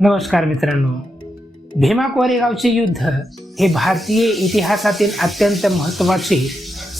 नमस्कार मित्रांनो. भीमा कोरेगावचे युद्ध हे भारतीय इतिहासातील अत्यंत महत्त्वाचे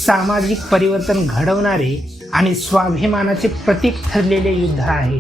सामाजिक परिवर्तन घडवणारे आणि स्वाभिमानाचे प्रतीक ठरलेले युद्ध आहे.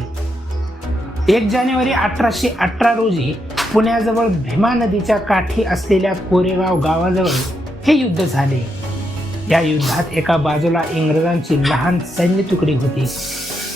एक जानेवारी अठराशे अठरा रोजी पुण्याजवळ भीमा नदीच्या काठी असलेल्या कोरेगाव गावाजवळ हे युद्ध झाले. या युद्धात एका बाजूला इंग्रजांची लहान सैन्य तुकडी होती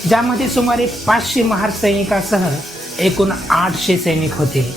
ज्यामध्ये सुमारे पाचशे महार सैनिकासह एकूण आठशे सैनिक होते.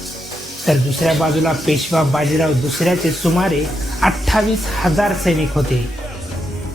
तर दुसऱ्या बाजूला पेशवा बाजीराव दुसऱ्याचे सुमारे अठ्ठावीस हजार सैनिक होते.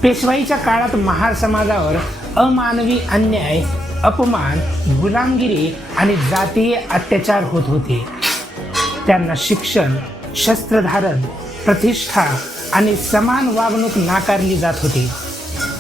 पेशवाईच्या काळात महार समाजावर अमानवी अन्याय अपमान गुलामगिरी आणि जातीय अत्याचार होत होते. त्यांना शिक्षण शस्त्रधारण प्रतिष्ठा आणि समान वागणूक नाकारली जात होती.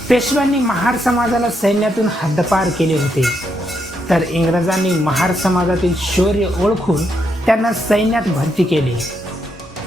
पेशव्यांनी महार समाजाला सैन्यातून हद्दपार केले होते. तर इंग्रजांनी महार समाजातील शौर्य ओळखून त्यांना सैन्यात भरती केली.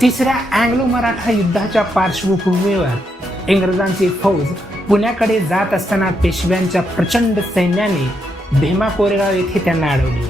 तिसऱ्या अँग्लो मराठा युद्धाच्या पार्श्वभूमीवर इंग्रजांची फौज पुण्याकडे जात असताना पेशव्यांच्या प्रचंड सैन्याने भीमा कोरेगाव येथे त्यांना अडवली.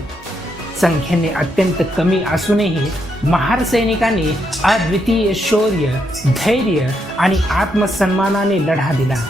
संख्येने अत्यंत कमी असूनही महार सैनिकांनी अद्वितीय शौर्य धैर्य आणि आत्मसन्मानाने लढा दिला.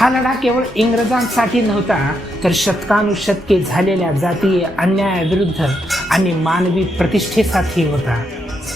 हा लढा केवळ इंग्रजांसाठी नव्हता तर शतकानुशतके झालेल्या जातीय अन्यायाविरुद्ध आणि मानवी प्रतिष्ठेसाठी होता.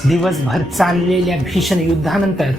दिवसभर चाललेल्या भीषण युद्धानंतर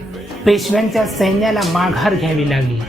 पेशव्यांच्या सैन्याला माघार घ्यावी लागली.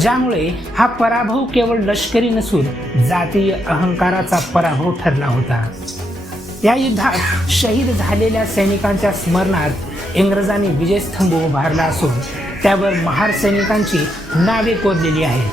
ज्यामुळे हा पराभव केवळ लष्करी नसून जातीय अहंकाराचा पराभव ठरला होता. या युद्धात शहीद झालेल्या सैनिकांच्या स्मरणार्थ इंग्रजांनी विजयस्तंभ उभारला असून त्यावर महार सैनिकांची नावे कोरलेली आहेत.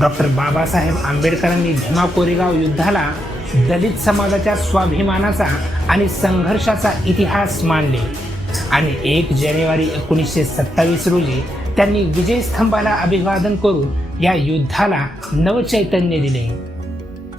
डॉक्टर बाबासाहेब आंबेडकरांनी भीमा कोरेगाव युद्धाला दलित समाजाच्या स्वाभिमानाचा आणि संघर्षाचा इतिहास मानले. आणि एक जानेवारी एकोणीसशे सत्तावीस रोजी त्यांनी विजयस्तंभाला अभिवादन करून या युद्धाला नवचैतन्य दिले.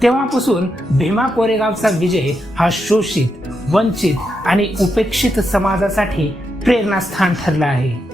तेव्हापासून भीमा कोरेगावचा विजय हा शोषित वंचित आणि उपेक्षित समाजासाठी प्रेरणास्थान ठरला आहे.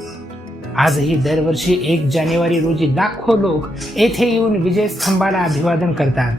आजही दरवर्षी एक जानेवारी रोजी लाखो लोक येथे येऊन विजय स्तंभाला अभिवादन करतात.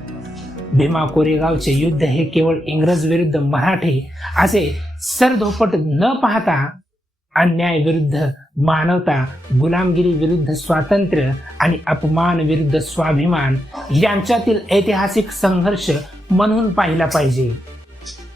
भीमा कोरेगावचे युद्ध हे केवळ इंग्रज विरुद्ध मराठी असे सरधोपट न पाहता अन्याय विरुद्ध मानवता गुलामगिरी विरुद्ध स्वातंत्र्य आणि अपमान विरुद्ध स्वाभिमान यांच्यातील ऐतिहासिक संघर्ष म्हणून पाहिला पाहिजे.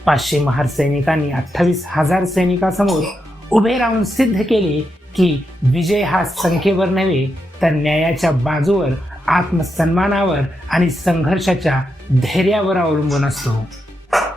पाचशे महार सैनिकांनी अठ्ठावीस हजार सैनिकांसमोर उभे राहून सिद्ध केले की विजय हा संख्येवर नव्हे तर न्यायाच्या बाजूवर आत्मसन्मानावर आणि संघर्षाच्या धैर्यावर अवलंबून असतो.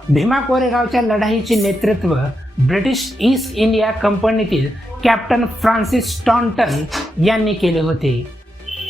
भीमा कोरेगावच्या लढाईचे नेतृत्व ब्रिटिश ईस्ट इंडिया कंपनीतील कॅप्टन फ्रान्सिस टॉन्टन यांनी केले होते.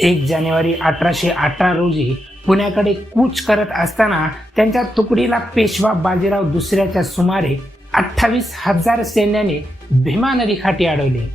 एक जानेवारी अठराशे अठरा रोजी पुण्याकडे कूच करत असताना त्यांच्या तुकडीला पेशवा बाजीराव दुसऱ्याच्या सुमारे अठ्ठावीस हजार सैन्याने भीमा नदीखाटी अडवले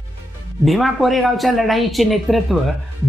भीमा कोरेगावच्या लढाईचे नेतृत्व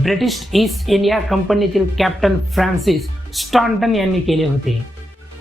ब्रिटिश ईस्ट इंडिया कंपनीतील कॅप्टन फ्रान्सिस स्टॉन्टन यांनी केले होते.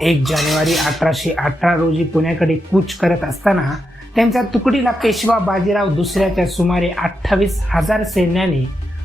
एक जानेवारी अठराशे अठरा रोजी पुण्याकडे कूच करत असताना त्यांच्या तुकडीला पेशवा बाजीराव दुसऱ्याच्या सुमारे अठ्ठावीस हजार सैन्याने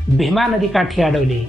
भीमा नदीकाठी अडवले.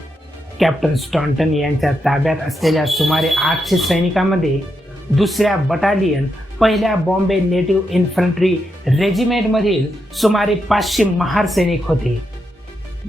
कॅप्टन स्टॉन्टन यांच्या ताब्यात असलेल्या सुमारे आठशे सैनिकांमध्ये दुसऱ्या बटालियन पहिल्या बॉम्बे नेटिव्ह इन्फंट्री रेजिमेंटमधील सुमारे पाचशे महार सैनिक होते.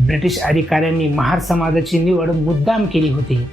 ब्रिटिश अधिकाऱ्यांनी महार समाजाची निवड मुद्दाम केली होती.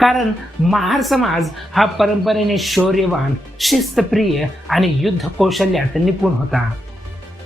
कारण महार समाज हा परंपरेने शौर्यवान शिस्तप्रिय आणि युद्ध कौशल्यात निपुण होता.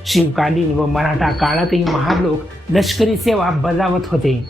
शिवकालीन व मराठा काळातही महार लोक लष्करी सेवा बजावत होते.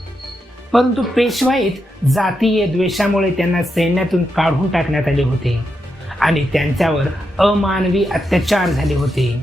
परंतु पेशवाईत जातीय द्वेषामुळे त्यांना सैन्यातून काढून टाकण्यात आले होते. आणि त्यांच्यावर अमानवी अत्याचार झाले होते.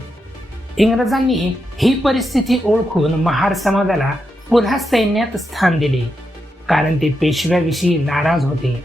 इंग्रजांनी ही परिस्थिती ओळखून महार समाजाला पुन्हा सैन्यात स्थान दिले कारण ते पेशव्याविषयी नाराज होते.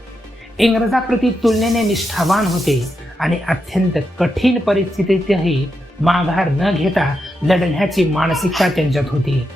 इंग्रजाप्रती तुलनेने निष्ठावान होते आणि अत्यंत कठीण परिस्थितीतही माघार न घेता लढण्याची मानसिकता त्यांच्यात होती.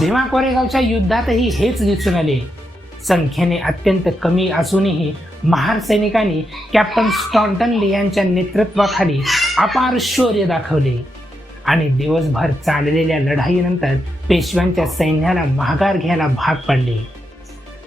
भीमा कोरेगावच्या युद्धातही हेच दिसून आले. संख्येने अत्यंत कमी असूनही महार सैनिकांनी कॅप्टन स्टॉन्टन यांच्या नेतृत्वाखाली अपार शौर्य दाखवले. आणि दिवसभर चाललेल्या लढाईनंतर पेशव्यांच्या सैन्याला माघार घ्यायला भाग पडले.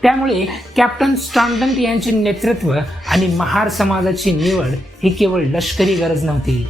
त्यामुळे कॅप्टन स्टॉन्टन यांचे नेतृत्व आणि महार समाजाची निवड ही केवळ लष्करी गरज नव्हती.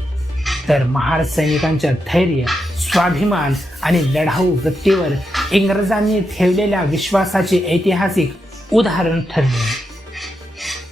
तर महार सैनिकांच्या धैर्य स्वाभिमान आणि लढाऊ वृत्तीवर इंग्रजांनी ठेवलेल्या विश्वासाचे ऐतिहासिक उदाहरण ठरले.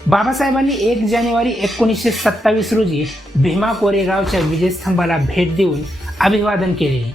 बाबासाहेबांनी एक जानेवारी एकोणीसशे सत्तावीस रोजी भीमा कोरेगावच्या विजयस्तंभाला भेट देऊन अभिवादन केले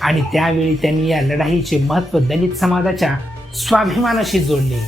आणि त्यावेळी त्यांनी या लढाईचे महत्त्व दलित समाजाच्या स्वाभिमानाशी जोडले.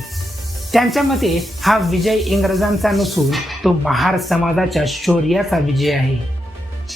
त्यांच्या मते हा विजय इंग्रजांचा नसून तो महार समाजाच्या शौर्याचा विजय आहे.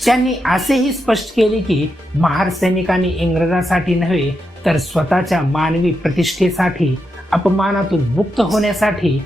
त्यांनी असेही स्पष्ट केले की महार सैनिकांनी इंग्रजांसाठी नव्हे तर स्वतःच्या मानवी प्रतिष्ठेसाठी अपमानातून मुक्त होण्यासाठी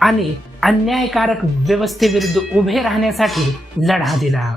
आणि अन्यायकारक व्यवस्थेविरुद्ध उभे राहण्यासाठी लढा दिला.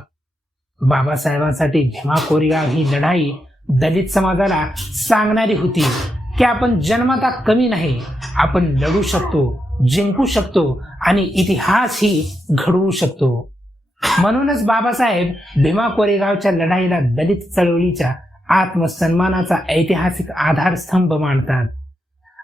बाबासाहेबांसाठी भीमा कोरेगाव ही लढाई दलित समाजाला सांगणारी होती की आपण जन्मता कमी नाही आपण लढू शकतो जिंकू शकतो आणि इतिहासही घडवू शकतो. म्हणूनच बाबासाहेब भीमा कोरेगावच्या लढाईला दलित चळवळीच्या आत्मसन्मानाचा ऐतिहासिक आधारस्तंभ मानतात.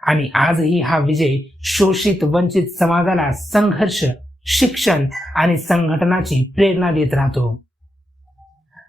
आणि आजही हा विजय शोषित वंचित समाजाला संघर्ष शिक्षण आणि संघटनाची प्रेरणा देत राहतो.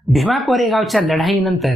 भीमा कोरेगावच्या लढाईनंतर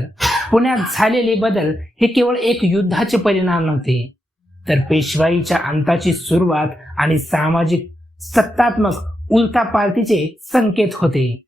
पुण्यात झालेले बदल हे केवळ एक युद्धाचे परिणाम नव्हते तर पेशवाईच्या अंताची सुरुवात आणि सामाजिक सत्तात्मक उलथापालथीचे संकेत होते.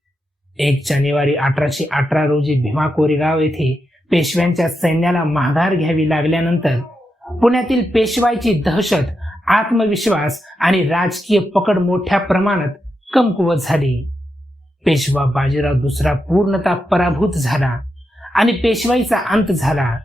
एक जानेवारी अठराशे अठरा रोजी भीमा कोरेगाव येथे पेशव्यांच्या सैन्याला माघार घ्यावी लागल्यानंतर पुण्यातील पेशवाईची दहशत आत्मविश्वास आणि राजकीय पकड मोठ्या प्रमाणात कमकुवत झाली. पेशवा बाजीराव दुसरा पूर्णतः पराभूत झाला आणि पेशवाईचा अंत झाला.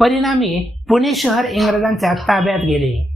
परिणामी पुणे शहर इंग्रजांच्या ताब्यात गेले.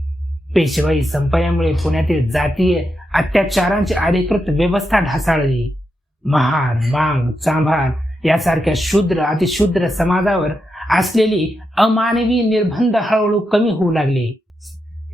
पेशवाई संपल्यामुळे पुण्यातील जातीय अत्याचारांची अधिकृत व्यवस्था ढासाळली. महार मांग चांभार यासारख्या शूद्र अतिशूद्र समाजावर असलेली अमानवी निर्बंध हळूहळू कमी होऊ लागले.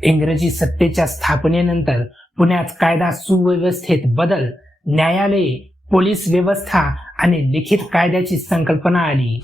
इंग्रजी सत्तेच्या स्थापनेनंतर पुण्यात कायदा सुव्यवस्थेत बदल न्यायालये पोलीस व्यवस्था आणि लिखित कायद्याची संकल्पना आली.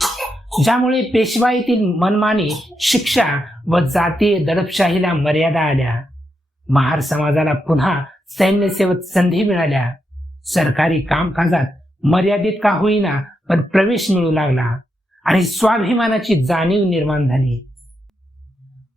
ज्यामुळे पेशवाईतील मनमानी शिक्षा व जातीय दडपशाहीला मर्यादा आल्या. महार समाजाला पुन्हा सैन्यसेवेत संधी मिळाल्या. सरकारी कामकाजात मर्यादित का होईना पण प्रवेश मिळू लागला आणि स्वाभिमानाची जाणीव निर्माण झाली.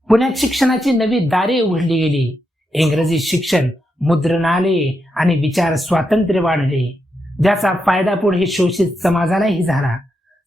पुण्यात शिक्षणाची नवी दारे उघडली गेली. इंग्रजी शिक्षण मुद्रणालये आणि विचार स्वातंत्र्य वाढले. ज्याचा फायदा पुढे शोषित समाजालाही झाला.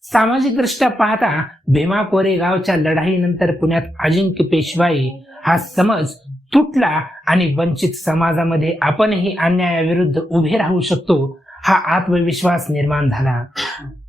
सामाजिक दृष्ट्या पाहता भीमा कोरेगावच्या लढाईनंतर पुण्यात अजिंक्य पेशवाई हा समज तुटला आणि वंचित समाजामध्ये आपणही अन्यायाविरुद्ध उभे राहू शकतो हा आत्मविश्वास निर्माण झाला.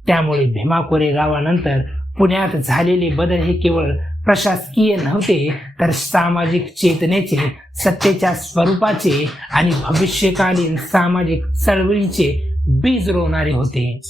त्यामुळे भीमा कोरेगावानंतर पुण्यात झालेले बदल हे केवळ प्रशासकीय नव्हते तर सामाजिक चेतनेचे सत्तेच्या स्वरूपाचे आणि भविष्यकालीन सामाजिक चळवळीचे बीज रोवणारे होते.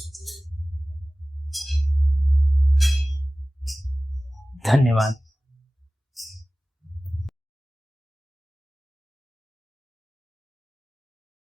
धन्यवाद.